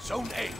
Zone A.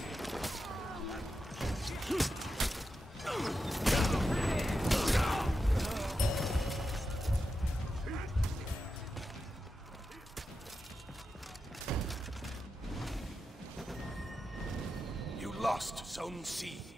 You lost Zone C.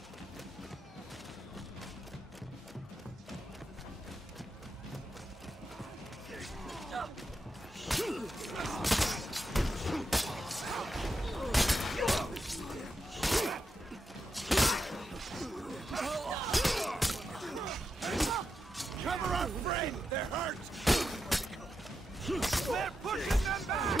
They're pushing them back!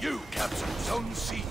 You captured Zone C.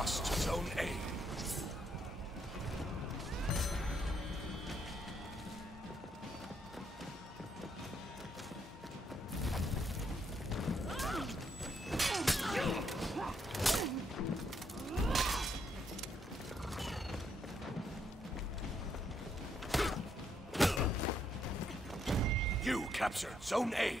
captured Zone A.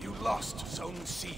You lost Zone C.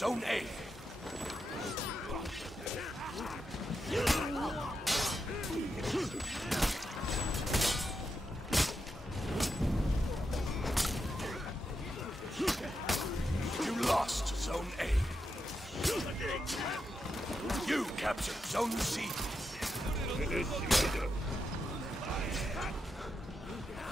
Zone A.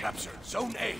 captured Zone A.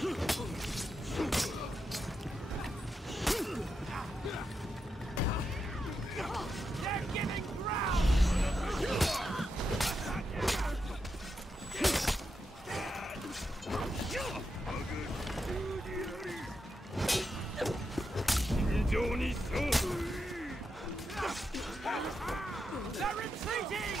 They're retreating!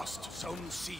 Lost Zone C.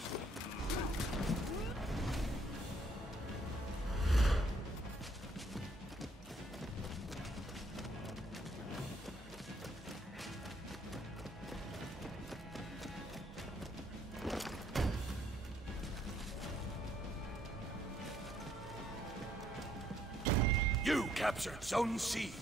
You captured Zone C.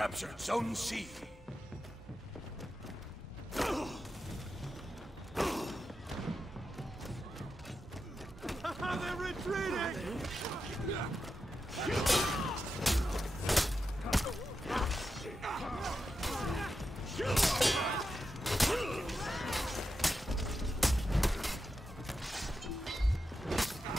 captured Zone C.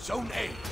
Zone A.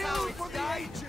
Hill for the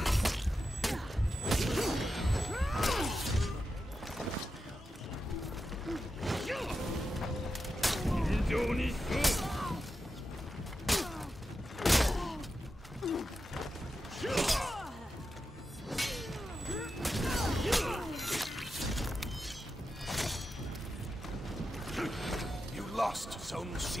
lost Zone C.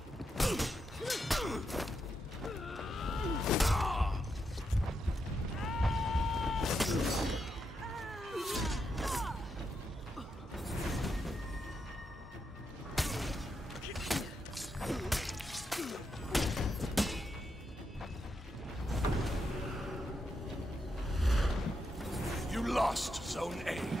lost Zone A.